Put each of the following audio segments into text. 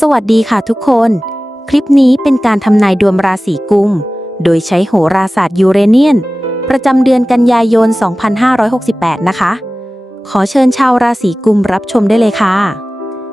สวัสดีค่ะทุกคน คลิปนี้เป็นการทำนายดวงราศีกุม โดยใช้โหราศาสตร์ยูเรเนียน ประจำเดือนกันยายน 2568 นะคะ ขอเชิญชาวราศีกุมรับชมได้เลยค่ะ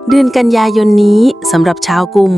เดือนกันยายนนี้สำหรับชาวกุม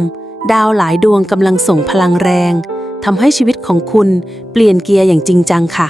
ดาวหลายดวงกำลังส่งพลังแรงทำให้ชีวิตของคุณเปลี่ยนเกียร์อย่างจริงจังค่ะ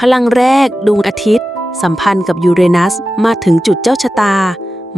พลังแรกดวงอาทิตย์ สัมพันธ์กับยูเรนัสมาถึงจุดเจ้าชะตา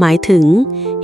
หมายถึง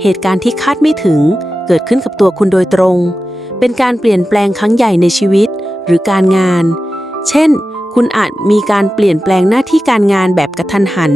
เหตุการณ์ที่คาดไม่ถึง เกิดขึ้นกับตัวคุณโดยตรง เป็นการเปลี่ยนแปลงครั้งใหญ่ในชีวิตหรือการงาน เช่น คุณอาจมีการเปลี่ยนแปลงหน้าที่การงานแบบกระทันหัน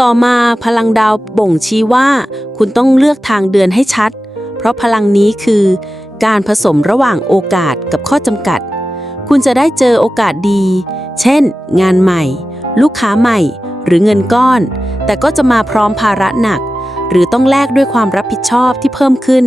ต่อมาพลังดาวบ่งชี้ว่า คุณต้องเลือกทางเดินให้ชัด เพราะพลังนี้คือ การผสมระหว่างโอกาสกับข้อจำกัด คุณจะได้เจอโอกาสดี เช่น งานใหม่ ลูกค้าใหม่ หรือเงินก้อน แต่ก็จะมาพร้อมภาระหนัก หรือต้องแลกด้วยความรับผิดชอบที่เพิ่มขึ้น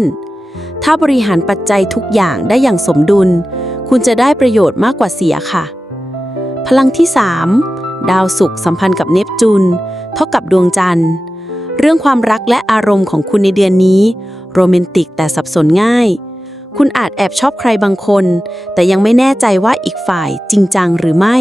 ถ้าบริหารปัจจัยทุกอย่างได้อย่างสมดุล คุณจะได้ประโยชน์มากกว่าเสียค่ะ พลังที่ 3 ดาวศุกร์สัมพันธ์กับเนปจูนเท่ากับดวงจันทร์ เรื่องความรักและอารมณ์ของคุณในเดือนนี้ โรแมนติกแต่สับสนง่ายคุณอาจแอบชอบใครบางคน แต่ยังไม่แน่ใจว่าอีกฝ่ายจริงจังหรือไม่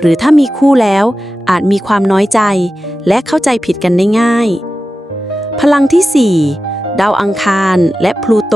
หรือถ้ามีคู่แล้วอาจมีความน้อยใจ และเข้าใจผิดกันได้ง่าย พลังที่ 4 ดาวอังคารและพลูโต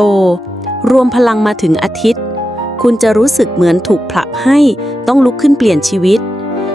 รวมพลังมาถึงอาทิตย์ คุณจะรู้สึกเหมือนถูกผลักให้ต้องลุกขึ้นเปลี่ยนชีวิต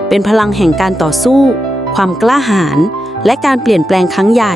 เป็นพลังแห่งการต่อสู้ ความกล้าหาญและการเปลี่ยนแปลงครั้งใหญ่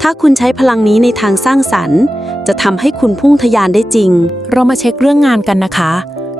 ถ้าคุณใช้พลังนี้ในทางสร้างสรรค์ จะทำให้คุณพุ่งทะยานได้จริง เรามาเช็คเรื่องงานกันนะคะ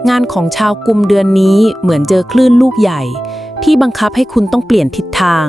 งานของชาวกลุ่มเดือนนี้เหมือนเจอคลื่นลูกใหญ่ ที่บังคับให้คุณต้องเปลี่ยนทิศทาง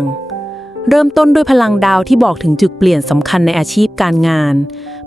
เริ่มต้นด้วยพลังดาวที่บอกถึงจุดเปลี่ยนสำคัญในอาชีพการงาน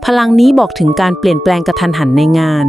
พลังนี้บอกถึงการเปลี่ยนแปลงกระทันหันในงาน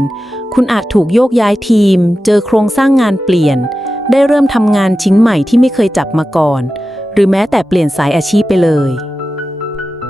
คุณอาจถูกโยกย้ายทีม เจอโครงสร้างงานเปลี่ยน ได้เริ่มทำงานชิ้นใหม่ที่ไม่เคยจับมาก่อน หรือแม้แต่เปลี่ยนสายอาชีพไปเลย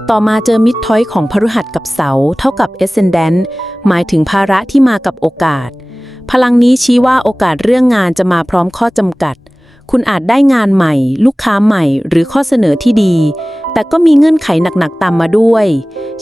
ต่อมาเจอมิดทอยของพฤหัสกับเสาเท่ากับ Ascendant หมายถึงภาระที่มากับโอกาส พลังนี้ชี้ว่าโอกาสเรื่องงานจะมาพร้อมข้อจำกัด คุณอาจได้งานใหม่ ลูกค้าใหม่ หรือข้อเสนอที่ดี แต่ก็มีเงื่อนไขหนักๆตามมาด้วย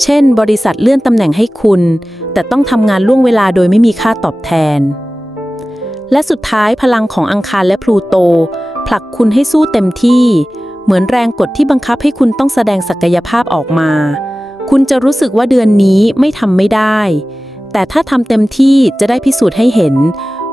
เช่น บริษัทเลื่อนตำแหน่งให้คุณ แต่ต้องทำงานล่วงเวลาโดยไม่มีค่าตอบแทน และสุดท้ายพลังของอังคารและพลูโต ผลักคุณให้สู้เต็มที่ เหมือนแรงกดที่บังคับให้คุณต้องแสดงศักยภาพออกมา คุณจะรู้สึกว่าเดือนนี้ไม่ทำไม่ได้ แต่ถ้าทำเต็มที่จะได้พิสูจน์ให้เห็น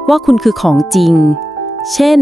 ว่าคุณคือของจริง เช่น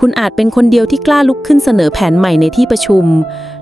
คุณอาจเป็นคนเดียวที่กล้าลุกขึ้นเสนอแผนใหม่ในที่ประชุม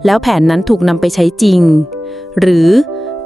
แล้วแผนนั้นถูกนำไปใช้จริง หรือ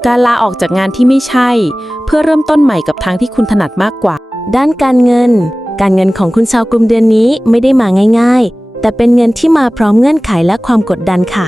การลาออกจากงานที่ไม่ใช่ เพื่อเริ่มต้นใหม่กับทางที่คุณถนัดมากกว่า ด้านการเงิน การเงินของคุณชาวกลุ่มเดือนนี้ไม่ได้มาง่าย ๆ แต่เป็นเงินที่มาพร้อมเงื่อนไขและความกดดันค่ะ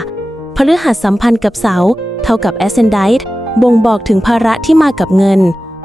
พฤหัสสัมพันธ์กับเสาเท่ากับ Ascendite บ่งบอกถึงภาระที่มากับเงิน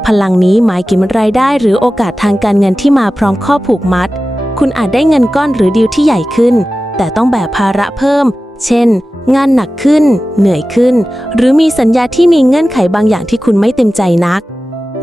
พลังนี้หมายถึงรายได้หรือโอกาสทางการเงินที่มาพร้อมข้อผูกมัด คุณอาจได้เงินก้อนหรือดีลที่ใหญ่ขึ้น แต่ต้องแบกภาระเพิ่ม เช่น งานหนักขึ้น เหนื่อยขึ้น หรือมีสัญญาที่มีเงื่อนไขบางอย่างที่คุณไม่เต็มใจนัก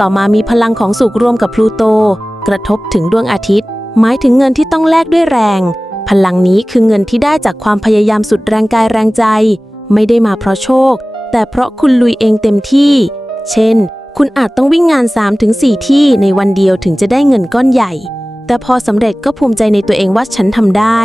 ต่อมามีพลังของสุกรวมกับพลูโต กระทบถึงดวงอาทิตย์ หมายถึงเงินที่ต้องแลกด้วยแรง พลังนี้คือเงินที่ได้จากความพยายามสุดแรงกายแรงใจ ไม่ได้มาเพราะโชค แต่เพราะคุณลุยเองเต็มที่ เช่น คุณอาจต้องวิ่งงาน 3-4 ที่ในวันเดียวถึงจะได้เงินก้อนใหญ่ แต่พอสำเร็จก็ภูมิใจในตัวเองว่าฉันทำได้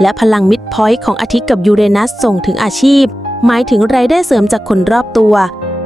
และพลังมิดพอยต์ของอาทิตย์กับยูเรนัสส่งถึงอาชีพ หมายถึงรายได้เสริมจากคนรอบตัว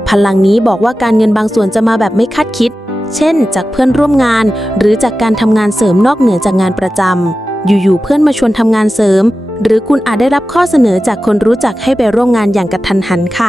พลังนี้บอกว่าการเงินบางส่วนจะมาแบบไม่คาดคิด เช่น จากเพื่อนร่วมงาน หรือจากการทำงานเสริมนอกเหนือจากงานประจำอยู่ๆเพื่อนมาชวนทำงานเสริม หรือคุณอาจได้รับข้อเสนอจากคนรู้จักให้ไปร่วมงานอย่างกระทันหันค่ะ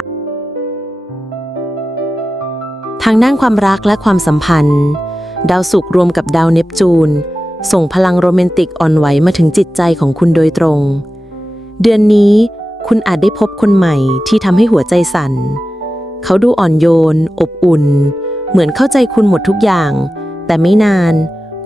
ทางด้านความรักและความสัมพันธ์ ดาวศุกร์รวมกับดาวเนปจูน ส่งพลังโรแมนติกอ่อนไหวมาถึงจิตใจของคุณโดยตรง เดือนนี้คุณอาจได้พบคนใหม่ที่ทำให้หัวใจสั่น เขาดูอ่อนโยน อบอุ่น เหมือนเข้าใจคุณหมดทุกอย่าง แต่ไม่นาน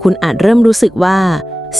คุณอาจเริ่มรู้สึกว่า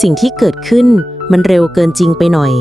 สิ่งที่เกิดขึ้นมันเร็วเกินจริงไปหน่อย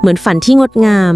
เหมือนฝันที่งดงาม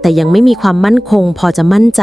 แต่ยังไม่มีความมั่นคงพอจะมั่นใจ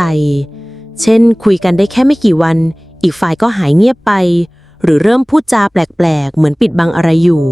เช่น คุยกันได้แค่ไม่กี่วัน อีกฝ่ายก็หายเงียบไป หรือเริ่มพูดจาแปลกๆ เหมือนปิดบังอะไรอยู่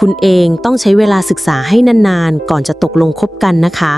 คุณเองต้องใช้เวลาศึกษาให้นานๆ ก่อนจะตกลงคบกันนะคะ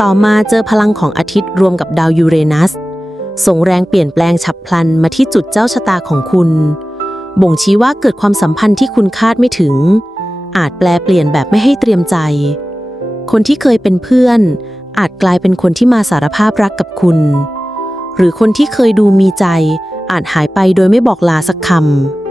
ต่อมาเจอพลังของอาทิตย์รวมกับดาวยูเรนัส ส่งแรงเปลี่ยนแปลงฉับพลันมาที่จุดเจ้าชะตาของคุณ บ่งชี้ว่าเกิดความสัมพันธ์ที่คุณคาดไม่ถึง อาจแปลเปลี่ยนแบบไม่ให้เตรียมใจ คนที่เคยเป็นเพื่อน อาจกลายเป็นคนที่มาสารภาพรักกับคุณหรือคนที่เคยดูมีใจ อาจหายไปโดยไม่บอกลาสักค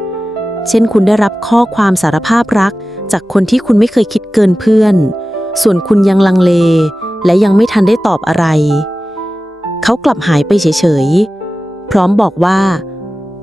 ำ เช่นคุณได้รับข้อความสารภาพรัก จากคนที่คุณไม่เคยคิดเกินเพื่อน ส่วนคุณยังลังเล และยังไม่ทันได้ตอบอะไร เขากลับหายไปเฉยๆ พร้อมบอกว่า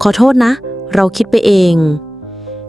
ขอโทษนะ เราคิดไปเอง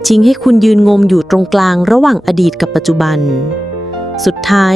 ทิ้งให้คุณยืนงมอยู่ตรงกลางระหว่างอดีตกับปัจจุบัน สุดท้าย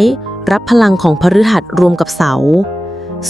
รับพลังของพฤหัสรวมกับเสา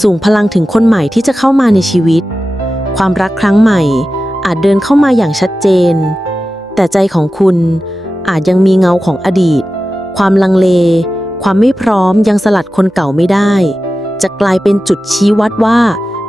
ส่งพลังถึงคนใหม่ที่จะเข้ามาในชีวิต ความรักครั้งใหม่ อาจเดินเข้ามาอย่างชัดเจน แต่ใจของคุณอาจยังมีเงาของอดีต ความลังเล ความไม่พร้อมยังสลัดคนเก่าไม่ได้ จะกลายเป็นจุดชี้วัดว่า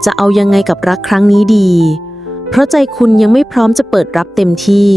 จะเอายังไงกับรักครั้งนี้ดี เพราะใจคุณยังไม่พร้อมจะเปิดรับเต็มที่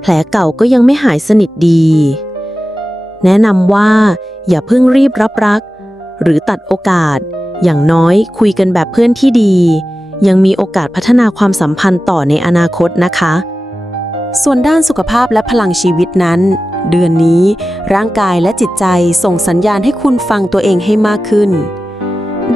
แผลเก่าก็ยังไม่หายสนิทดี แนะนำว่า อย่าเพิ่งรีบรับรัก หรือตัดโอกาส อย่างน้อยคุยกันแบบเพื่อนที่ดี ยังมีโอกาสพัฒนาความสัมพันธ์ต่อในอนาคตนะคะ ส่วนด้านสุขภาพและพลังชีวิตนั้น เดือนนี้ร่างกายและจิตใจส่งสัญญาณให้คุณฟังตัวเองให้มากขึ้น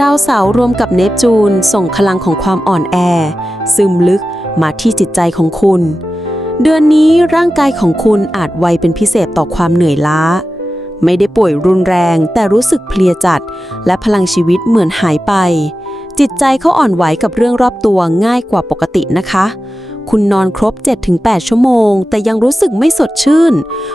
ดาวเสาร์รวมกับเนปจูน ส่งพลังของความอ่อนแอ ซึมลึกมาที่จิตใจของคุณ เดือนนี้ร่างกายของคุณอาจไวเป็นพิเศษต่อความเหนื่อยล้าไม่ได้ป่วยรุนแรงแต่รู้สึกเพลียจัด และพลังชีวิตเหมือนหายไป จิตใจเขาอ่อนไหวกับเรื่องรอบตัวง่ายกว่าปกตินะคะ คุณนอนครบ 7-8 ชั่วโมง แต่ยังรู้สึกไม่สดชื่น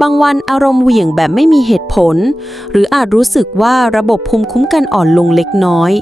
บางวันอารมณ์เหวี่ยงแบบไม่มีเหตุผล หรืออาจรู้สึกว่าระบบภูมิคุ้มกันอ่อนลงเล็กน้อย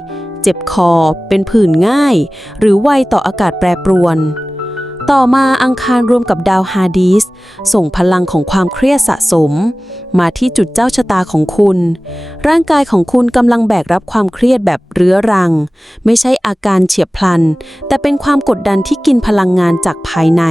เจ็บคอ เป็นผื่นง่าย หรือไวต่ออากาศแปรปรวน ต่อมาอังคารรวมกับดาวฮาดีสส่งพลังของความเครียดสะสม มาที่จุดเจ้าชะตาของคุณ ร่างกายของคุณกำลังแบกรับความเครียดแบบเรื้อรัง ไม่ใช่อาการเฉียบพลัน แต่เป็นความกดดันที่กินพลังงานจากภายใน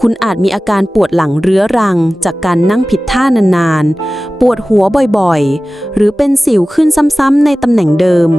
คุณอาจมีอาการปวดหลังเรื้อรัง จากการนั่งผิดท่านานๆ ปวดหัวบ่อยๆ หรือเป็นสิวขึ้นซ้ำๆในตำแหน่งเดิม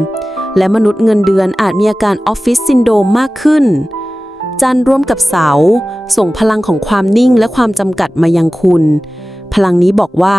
และมนุษย์เงินเดือนอาจมีอาการออฟฟิศซินโดรมมากขึ้น จันทร์ร่วมกับเสา ส่งพลังของความนิ่งและความจำกัดมายังคุณ พลังนี้บอกว่า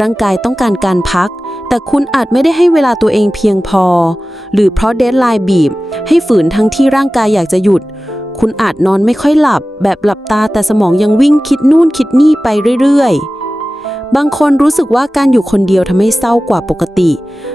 ร่างกายต้องการการพัก แต่คุณอาจไม่ได้ให้เวลาตัวเองเพียงพอ หรือเพราะเดดไลน์บีบ ให้ฝืนทั้งที่ร่างกายอยากจะหยุด คุณอาจนอนไม่ค่อยหลับ แบบหลับตาแต่สมองยังวิ่งคิดนู่นคิดนี่ไปเรื่อยๆบางคนรู้สึกว่าการอยู่คนเดียวทำให้เศร้ากว่าปกติ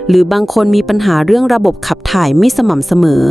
หรือบางคนมีปัญหาเรื่องระบบขับถ่ายไม่สม่ำเสมอ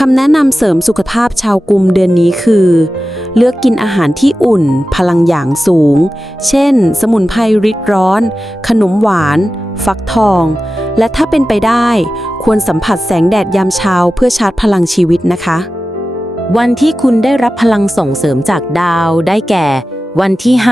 คำแนะนำเสริมสุขภาพชาวกรุมเดือนนี้คือ เลือกกินอาหารที่อุ่น พลังหยางสูง เช่น สมุนไพรริดร้อน ขนมหวาน ฟักทอง และถ้าเป็นไปได้ ควรสัมผัสแสงแดดยามเช้าเพื่อชาร์จพลังชีวิตนะคะ วันที่คุณได้รับพลังส่งเสริมจากดาวได้แก่ วันที่ 5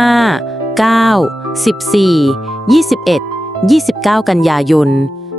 9 14 21 29 กันยายน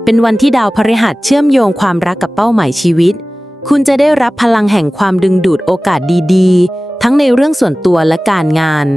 เป็นวันที่ดาวพฤหัสเชื่อมโยงความรักกับเป้าหมายชีวิต คุณจะได้รับพลังแห่งความดึงดูดโอกาสดีๆ ทั้งในเรื่องส่วนตัวและการงาน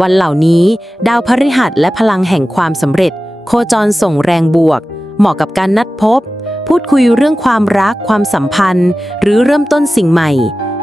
วันเหล่านี้ ดาวพฤหัสและพลังแห่งความสำเร็จ โคจรส่งแรงบวก เหมาะกับการนัดพบ พูดคุยเรื่องความรัก ความสัมพันธ์ หรือเริ่มต้นสิ่งใหม่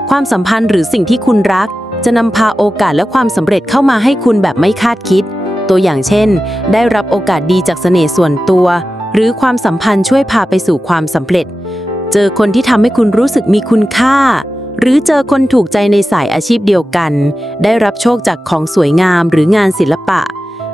ความสัมพันธ์หรือสิ่งที่คุณรัก จะนำพาโอกาสและความสำเร็จเข้ามาให้คุณแบบไม่คาดคิด ตัวอย่างเช่น ได้รับโอกาสดีจากเสน่ห์ส่วนตัว หรือความสัมพันธ์ช่วยพาไปสู่ความสำเร็จ เจอคนที่ทำให้คุณรู้สึกมีคุณค่า หรือเจอคนถูกใจในสายอาชีพเดียวกัน ได้รับโชคจากของสวยงามหรืองานศิลปะ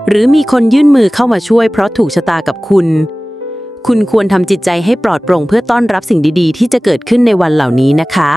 หรือมีคนยื่นมือเข้ามาช่วยเพราะถูกชะตากับคุณ คุณควรทำจิตใจให้ปลอดโปร่งเพื่อต้อนรับสิ่งดีๆ ที่จะเกิดขึ้นในวันเหล่านี้นะคะ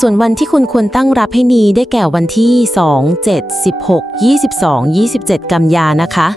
ส่วนวันที่คุณควรตั้งรับให้ดีได้แก่วันที่ 2 7 16 22 27 กันยานะคะ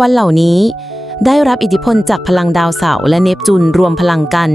วันเหล่านี้ ได้รับอิทธิพลจากพลังดาวเสาร์และเนปจูนรวมพลังกัน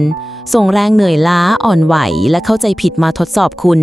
ส่งแรงเหนื่อยล้าอ่อนไหว และเข้าใจผิดมาทดสอบคุณ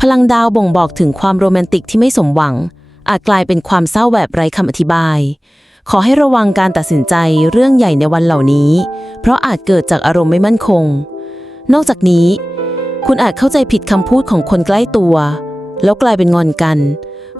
พลังดาวบ่งบอกถึงความโรแมนติกที่ไม่สมหวัง อาจกลายเป็นความเศร้าแบบไร้คำอธิบาย ขอให้ระวังการตัดสินใจเรื่องใหญ่ในวันเหล่านี้ เพราะอาจเกิดจากอารมณ์ไม่มั่นคง นอกจากนี้ คุณอาจเข้าใจผิดคำพูดของคนใกล้ตัว แล้วกลายเป็นงอนกัน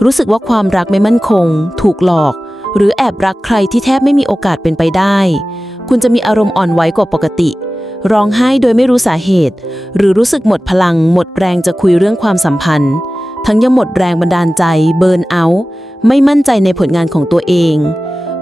รู้สึกว่าความรักไม่มั่นคง ถูกหลอก หรือแอบรักใครที่แทบไม่มีโอกาสเป็นไปได้ คุณจะมีอารมณ์อ่อนไหวกว่าปกติ ร้องไห้โดยไม่รู้สาเหตุ หรือรู้สึกหมดพลัง หมดแรงจะคุยเรื่องความสัมพันธ์ ทั้งยังหมดแรงบันดาลใจ เบิร์นเอาท์ไม่มั่นใจในผลงานของตัวเอง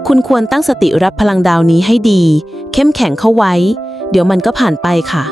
คุณควรตั้งสติรับพลังดาวนี้ให้ดี เข้มแข็งเข้าไว้ เดี๋ยวมันก็ผ่านไปค่ะ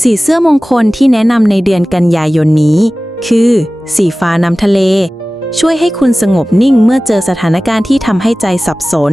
สีเสื้อมงคลที่แนะนำในเดือนกันยายนนี้ คือ สีฟ้าน้ำทะเล ช่วยให้คุณสงบนิ่งเมื่อเจอสถานการณ์ที่ทำให้ใจสับสน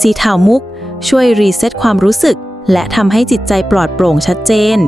สีเทามุก ช่วยรีเซ็ตความรู้สึก และทำให้จิตใจปลอดโปร่งชัดเจน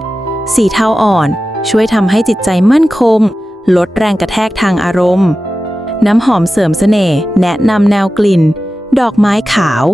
สีเทาอ่อน ช่วยทำให้จิตใจมั่นคง ลดแรงกระแทกทางอารมณ์ น้ำหอมเสริมเสน่ห์แนะนำแนวกลิ่น ดอกไม้ขาว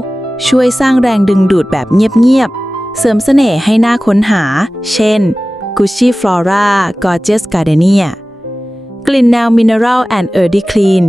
ช่วยสร้างแรงดึงดูดแบบเงียบๆ เสริมเสน่ห์ให้หน้าค้นหา เช่น Gucci Flora Gorgeous Gardenia กลิ่นแนว Mineral and Earthy Clean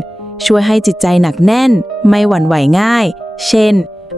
ช่วยให้จิตใจหนักแน่น ไม่หวั่นไหวง่าย เช่น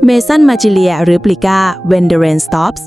Mason Margiela หรือ Plica When the Rain Stops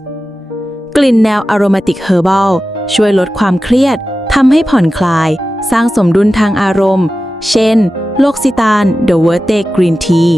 กลิ่นแนว Aromatic Herbal ช่วยลดความเครียดทำให้ผ่อนคลาย สร้างสมดุลทางอารมณ์ เช่น โลกซิตาน The Verte Green Tea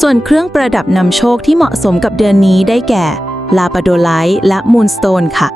ส่วนเครื่องประดับนำโชคที่เหมาะสมกับเดือนนี้ได้แก่ ลาปาโดไลท์และมูนสโตนค่ะ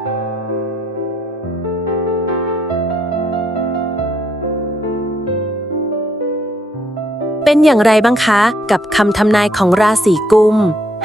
เป็นอย่างไรบ้างคะ กับคำทำนายของราศีกุม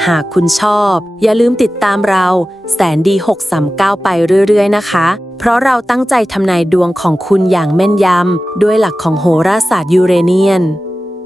หากคุณชอบ อย่าลืมติดตามเราแสนดี 639 ไปเรื่อย ๆ นะคะ เพราะเราตั้งใจทำนายดวงของคุณอย่างแม่นยำด้วยหลักของโหราศาสตร์ยูเรเนียน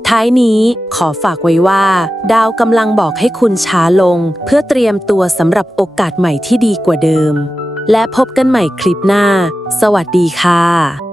ท้ายนี้ขอฝากไว้ว่า ดาวกำลังบอกให้คุณช้าลง เพื่อเตรียมตัวสำหรับโอกาสใหม่ที่ดีกว่าเดิม และพบกันใหม่คลิปหน้า สวัสดีค่ะ